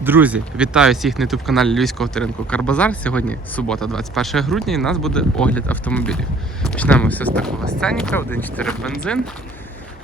Друзі, вітаю всіх на youtube каналі Львівського авторинку Карбазар. Сьогодні субота, 21 грудня, і у нас буде огляд автомобілів. Почнемо все з такого сценіка, 1.4 бензин,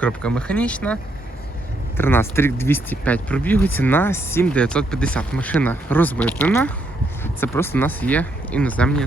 коробка механічна, 13 рік 205 пробігу, ціна 7950. Машина розмитнена. Це просто у нас є іноземні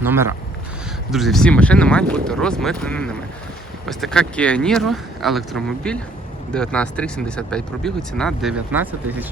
номера. Друзі, всі машини мають бути розмитненими. Ось така Kia Niro, електромобіль, 19 рік, 75 пробігу, ціна 19 тисяч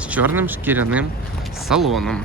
з чорним шкіряним салоном.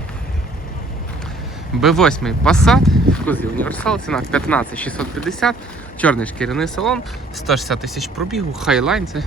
B8 Passat, кузів універсал, ціна 15 650, чорний шкіряний салон, 160 тисяч пробігу, Highline, це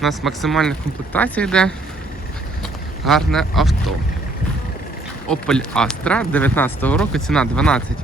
у нас максимальна комплектація йде. Гарне авто. Opel Astra 19 року, ціна 12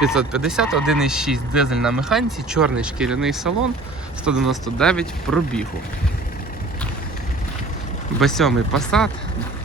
550, 1,6 дизель на механіці, чорний шкіряний салон, 199 пробігу. B7 Passat,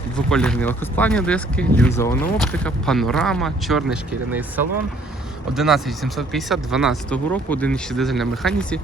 двоколірні легкосплавні диски, лінзована оптика, панорама, чорний шкіряний салон, 11750 12 року, 1,6 дизель на механіці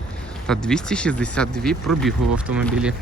та 262 пробігу в автомобілі.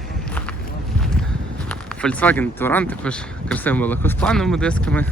Volkswagen Touran також красивими легкосплавними дисками.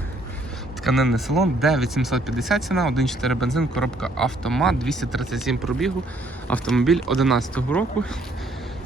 Тканинний салон 9750 ціна, 1.4 бензин, коробка автомат, 237 пробігу, автомобіль 11 року,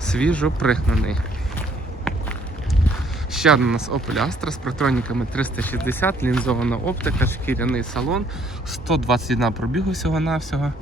свіжо пригнаний. Ще один у нас Opel Astra з протроніками 360, лінзована оптика, шкіряний салон, 121 пробігу всього-навсього.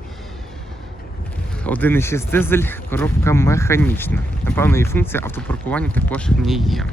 1,6 дизель, коробка механічна. Напевно, її функція автопаркування також ній є.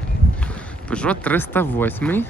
Peugeot 308,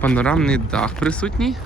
панорамний дах присутній,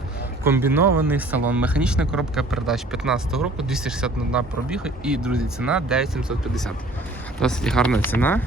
комбінований салон, механічна коробка передач 15 року, 261 пробігу і, друзі, ціна 9750. Досить гарна ціна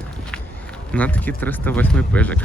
на такий 308 пижик.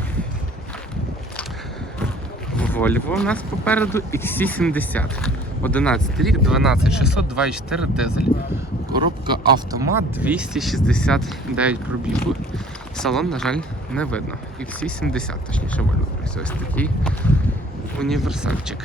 Volvo у нас попереду XC70. 11 рік, 12600, 2,4 дизель. Коробка автомат 269 пробігу. Салон, на жаль, не видно. XC70, точніше Volvo. Ось такий універсальчик.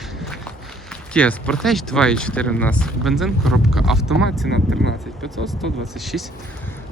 Kia Sportage 2,4 у нас бензин, коробка автомат, ціна 13500, 126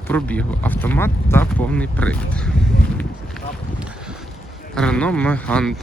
пробігу. Автомат та повний привід. Renault Megane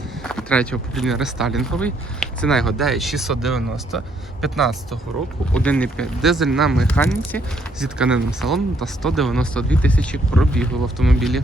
третього покоління рестайлінговий. Ціна його 9690 15-го року, 1,5 дизель на механіці зі тканинним салоном та 192 тисячі пробігу в автомобілі.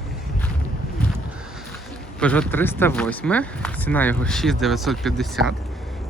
Peugeot 308, ціна його 6950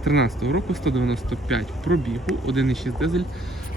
13 року, 195 пробігу, 1,6 дизель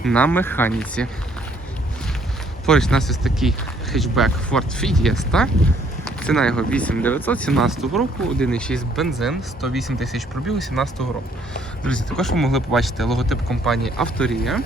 на механіці. Поруч у нас ось такий хетчбек Ford Fiesta. Ціна його 8900 17 року, 1,6 бензин, 108 тисяч пробігу 17 року. Друзі, також ви могли побачити логотип компанії Авторія.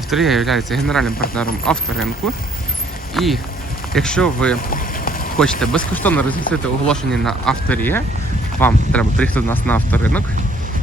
Авторія є генеральним партнером авторинку. І якщо ви хочете безкоштовно розмістити оголошення на авторія, вам треба приїхати до нас на авторинок,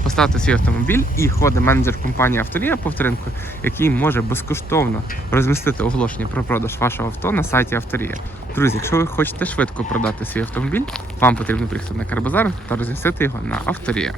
поставити свій автомобіль і ходить менеджер компанії Авторія по авторинку, який може безкоштовно розмістити оголошення про продаж вашого авто на сайті Авторія. Друзі, якщо ви хочете швидко продати свій автомобіль, вам потрібно приїхати на Карбазар та розмістити його на Авторія.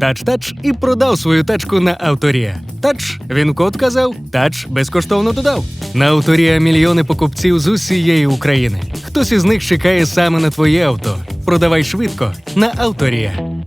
Тач-тач і продав свою тачку на Авторія. Тач, він код казав, тач безкоштовно додав. На Авторія мільйони покупців з усієї України. Хтось із них чекає саме на твоє авто. Продавай швидко на Авторія.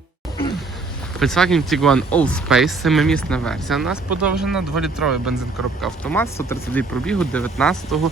Volkswagen Tiguan All Space, семимісна версія. У нас подовжена 2-літровий бензин коробка автомат, 132 пробігу 19-го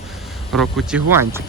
року Тігуанчик.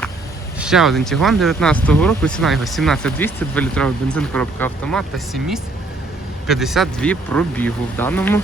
Ще один Тігуан 19-го року, ціна його 17200, 2-літровий бензин коробка автомат та 7 місць 52 пробігу в даному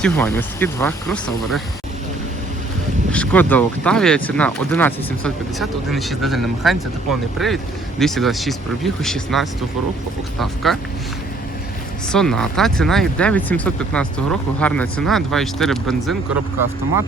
Тігуані. Ось такі два кросовери. Шкода Октавія, ціна 11750, 1,6 дизель на механіці та повний привід, 226 пробігу 16-го року Октавка. Соната, ціна їх 9715 року, гарна ціна, 2,4 бензин, коробка автомат,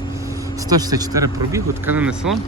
164 пробігу, тканинний салон,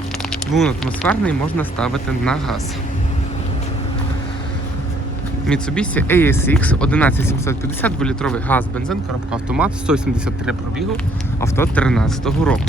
двигун атмосферний, можна ставити на газ. Mitsubishi ASX 11750, 2-літровий газ, бензин, коробка автомат, 173 пробігу, авто 13 року.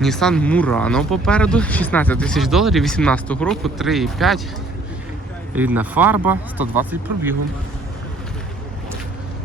Nissan Murano попереду, 16 тисяч доларів, 18 року, 3,5 Рідна фарба, 120 пробігу.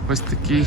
Ось такий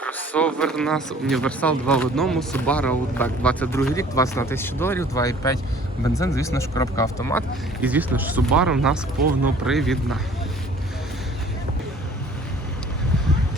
кросовер. У нас універсал 2 в одному, Subaru Outback 22 рік, 20 на 1000 доларів, 2,5 бензин, звісно ж, коробка автомат. І звісно ж, Subaru у нас повнопривідна.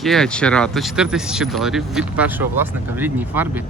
Kia Cerato 4000 доларів від першого власника в рідній фарбі.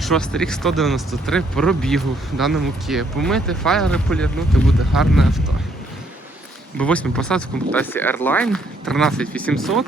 Шостий рік 193 пробігу в даному Kia. Помити, фаєри полірнути буде гарне авто. B8 посад в комплектації Airline 13800.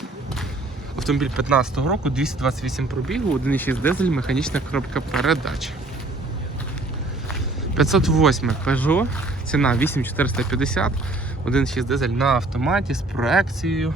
Автомобіль 15 року, 228 пробігу, 1,6 дизель, механічна коробка передач. 508 Peugeot, ціна 8450, 1,6 дизель на автоматі з проекцією,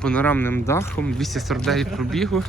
панорамним дахом, 249 пробігу.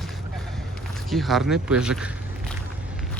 Такий гарний пижик.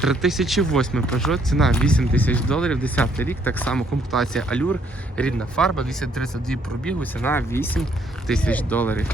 3008 Peugeot, ціна 8 тисяч доларів, 10 рік, так само комплектація Allure, рідна фарба, 232 пробігу, ціна 8 тисяч доларів.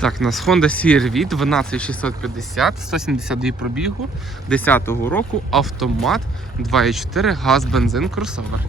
Так, у нас Honda CR-V 12650, 172 пробігу, 10-го року, автомат, 2.4, газ, бензин, кросовер.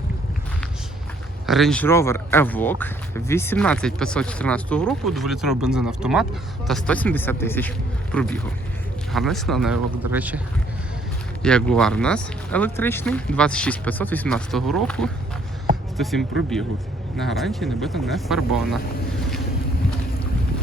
Range Rover Evoque 18514 року, 2-літровий бензин автомат та 170 тисяч пробігу. На Evoque, до речі. Jaguar у нас електричний, 26518 року, 107 пробігу. На гарантії не бита, не фарбована.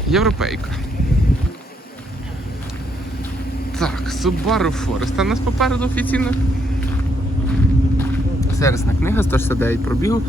Європейка. Так, Subaru Forester у нас попереду офіційно. Сервісна книга 169 пробігу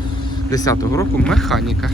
10-го року механіка.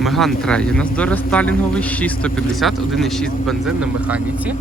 Меган Трей у нас до рестайлінговий 6150, 1,6 бензин на механіці,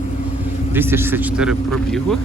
264 пробігу,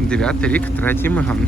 9 рік, третій Меган.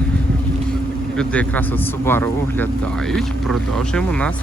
Люди якраз от Subaru оглядають. Продовжуємо у нас.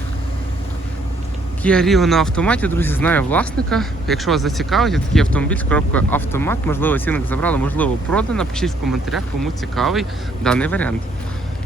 Kia Rio на автоматі, друзі, знаю власника. Якщо вас зацікавить, є такий автомобіль з коробкою автомат, можливо, цінник забрали, можливо, продано. Пишіть в коментарях, кому цікавий даний варіант.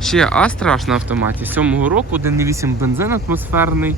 Ще Astra на автоматі 7-го року, 1,8 бензин атмосферний,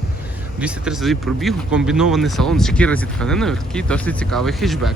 232 пробігу, комбінований салон шкіра зі тканиною, такий досить цікавий хетчбек.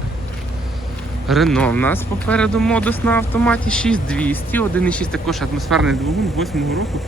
Рено в нас попереду модус на автоматі 6200, 1,6 також атмосферний двигун 8-го року,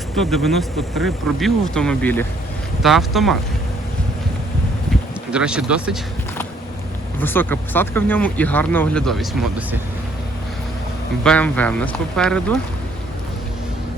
193 пробігу в автомобілі та автомат. До речі, досить висока посадка в ньому і гарна оглядовість в модусі. BMW в нас попереду.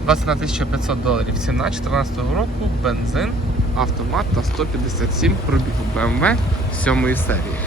21 500 доларів ціна 2014 року, бензин, автомат та 157 пробігу BMW 7 серії.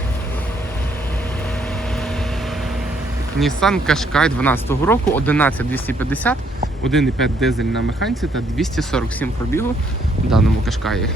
Nissan Qashqai 12 року, 11250, 1,5 дизель на механіці та 247 пробігу в даному Qashqai.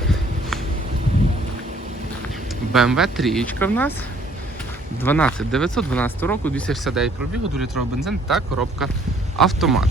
BMW 3 в нас 12 912 року, 269 пробігу, 2-літровий бензин та коробка автомат.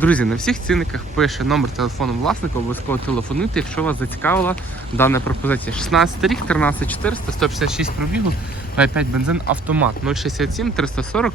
Друзі, на всіх цінниках пише номер телефону власника, обов'язково телефонуйте, якщо вас зацікавила дана пропозиція. 16 рік, 13400, 156 пробігу, 2,5 бензин автомат 067 340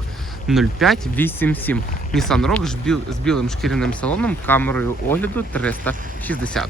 05 87. Nissan Rogue з біл- з білим шкіряним салоном, камерою огляду 360.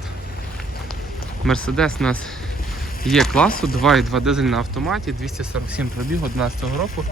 Мерседес у нас є класу 2,2 дизель на автоматі, 247 пробігу 11 року,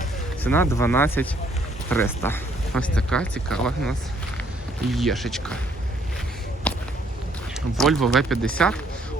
ціна 12 300. Ось така цікава у нас єшечка. Volvo V50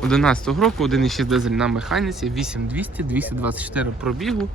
11 року, 1,6 дизель на механіці, 8200, 224 пробігу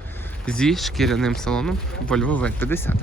зі шкіряним салоном Volvo V50.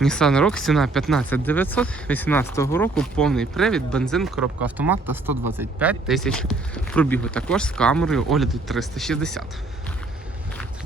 Nissan Rogue, ціна 15900, 18 року, повний привід, бензин, коробка автомат та 125 тисяч пробігу. Також з камерою огляду 360.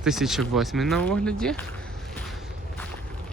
3008 на огляді.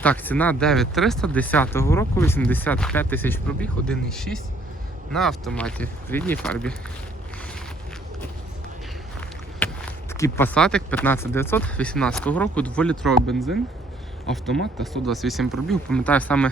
Так, ціна 9300 10 року, 85 тисяч пробіг, 1,6 на автоматі в рідній фарбі. Такий пасатик 15900 18 року, 2-літровий бензин, автомат та 128 пробіг. Пам'ятаю, саме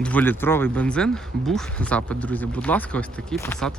2-літровий бензин був запит, друзі. Будь ласка, ось такий Passat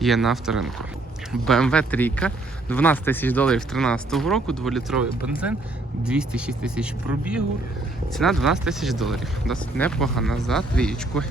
є на авторинку. BMW 3, 12 тисяч доларів 13 року, 2-літровий бензин, 206 тисяч пробігу. Ціна 12 тисяч доларів. Досить непогана за трієчку.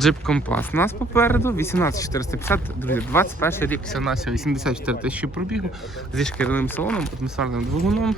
Джип Компас у нас попереду, 18450, друзі, 21 рік, всього на 84 тисячі пробігу зі шкіряним салоном, атмосферним двигуном.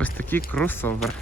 Ось такий кросовер.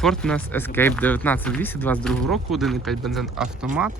Ford Escape 19222 року, 1,5 бензин автомат.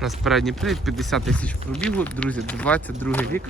У нас передній привід 50 тисяч пробігу. Друзі, 22 рік.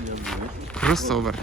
Кросовер.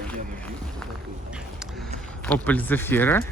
Opel Zafira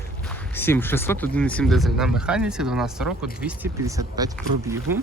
7600, 1,7 дизель на механіці, 12 року, 255 пробігу.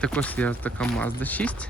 Також є така Mazda 6.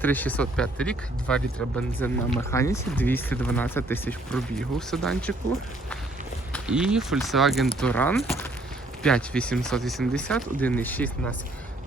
3605 рік, 2 літра бензин на механіці, 212 тисяч пробігу в седанчику. І Volkswagen Touran 5880, 1,6 у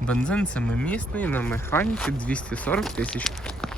бензин семимісний на механіці 240 тисяч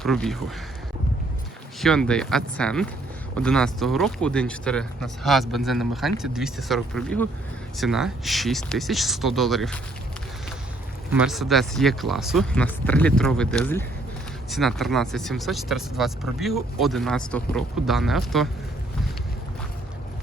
пробігу. Hyundai Accent 11 року, 1,4 у нас газ, бензин на механіці, 240 пробігу, ціна 6100 доларів. Mercedes є класу, у нас 3-літровий дизель, ціна 13700, 420 пробігу, 11 року дане авто.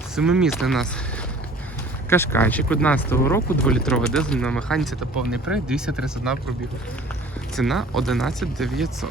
Семимісний у нас Кашкайчик 11 року, 2-літровий дизель на механіці та повний привід, 231 пробігу. Ціна 11900.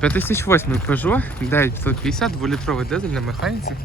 5008 Peugeot 950, 2-літровий дизель на механіці,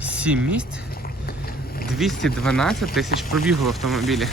7 місць, 212 тисяч пробігу в автомобілі.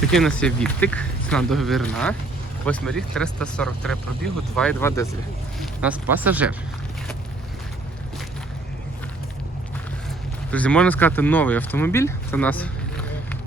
Такий у нас є відтик, ціна договірна. 8 рік 343 пробігу, 2,2 дизель. У нас пасажир. Друзі, можна сказати, новий автомобіль. Це у нас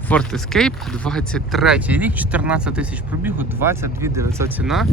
Ford Escape, 23 рік, 14 тисяч пробігу, 22 900 ціна.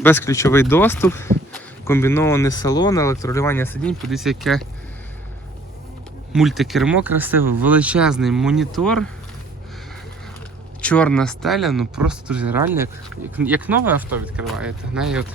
Безключовий доступ, комбінований салон, електролювання сидінь, подивіться, яке мультикермо красиве, величезний монітор. Чорна стеля, ну просто дуже реально, як, як, як нове авто відкриваєте. Неї от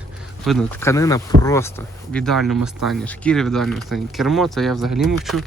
видно, тканина просто в ідеальному стані, шкіри в ідеальному стані. Кермо, це я взагалі мовчу.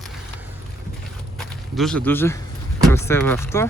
Дуже-дуже красиве авто.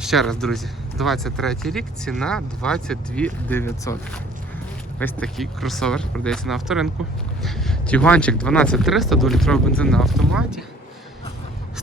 Ще раз, друзі, 23 рік, ціна 22 900. Ось такий кросовер продається на авторинку. Тігуанчик 12300, 2-літровий бензин на автоматі.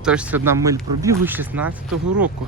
161 миль пробігу 16-го року.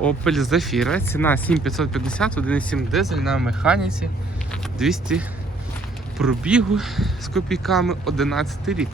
Opel Zafira, ціна 7550, 1,7 дизель на механіці, 200 пробігу з копійками 11 рік.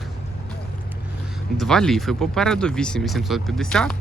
Два ліфи попереду, 8850,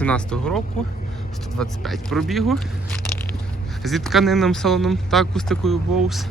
17-го року, 125 пробігу зі тканинним салоном та акустикою Bose.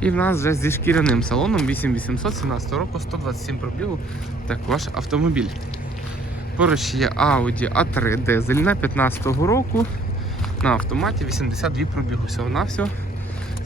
І в нас вже зі шкіряним салоном 8800 17 року, 127 пробігу, також автомобіль. Поруч є Audi A3 дизельна 15-го року. На автоматі 82 пробігу всього на всього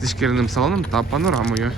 зі шкіряним салоном та панорамою.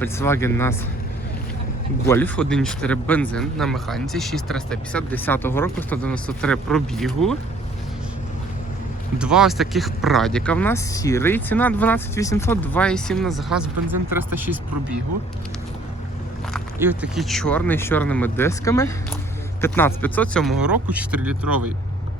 Volkswagen у нас Golf 1.4 бензин на механіці 6350 10-го року, 193 пробігу. Два ось таких прадіка в нас сірий. Ціна 12800, 2,7 у нас газ, бензин 306 пробігу. І ось такий чорний з чорними дисками. 15500 7 року, 4-літровий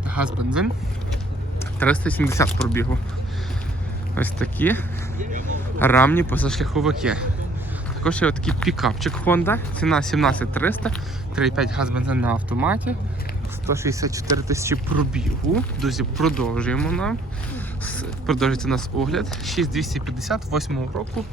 газ бензин. 370 пробігу. Ось такі рамні позашляховики. Також є такий пікапчик Honda. Ціна 17300, 3,5 газ бензин на автоматі. 164 тисячі пробігу. Друзі, продовжуємо нам. Продовжується у нас огляд. 6250 8 року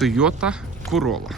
Toyota Corolla.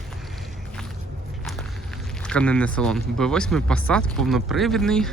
Тканинний салон B8 Passat, повнопривідний.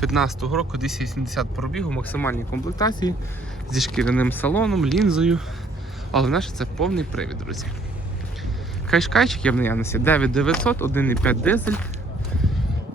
15-го року 280 пробігу, максимальній комплектації зі шкіряним салоном, лінзою. Але наше це повний привід, друзі. Кайшкайчик є в наявності 9900, 1,5 дизель.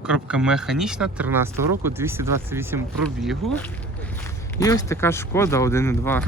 Коробка механічна 13-го року, 228 пробігу. І ось така шкода 1,2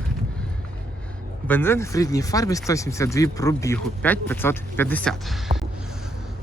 бензин в рідній фарбі 172 пробігу 5550.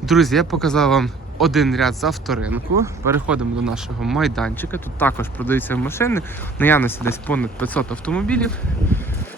Друзі, я показав вам один ряд з авторинку. Переходимо до нашого майданчика. Тут також продаються машини. Наявності десь понад 500 автомобілів.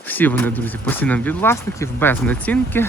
Всі вони, друзі, по цінам від власників, без націнки.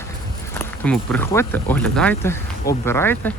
Тому приходьте, оглядайте, обирайте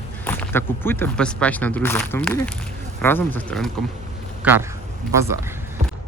та купуйте безпечно, друзі, автомобілі разом з авторинком Кар Базар.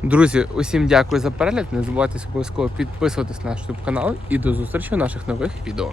Друзі, усім дякую за перегляд. Не забувайте обов'язково підписуватись на наш канал і до зустрічі в наших нових відео.